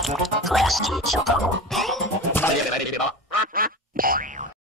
Class teacher.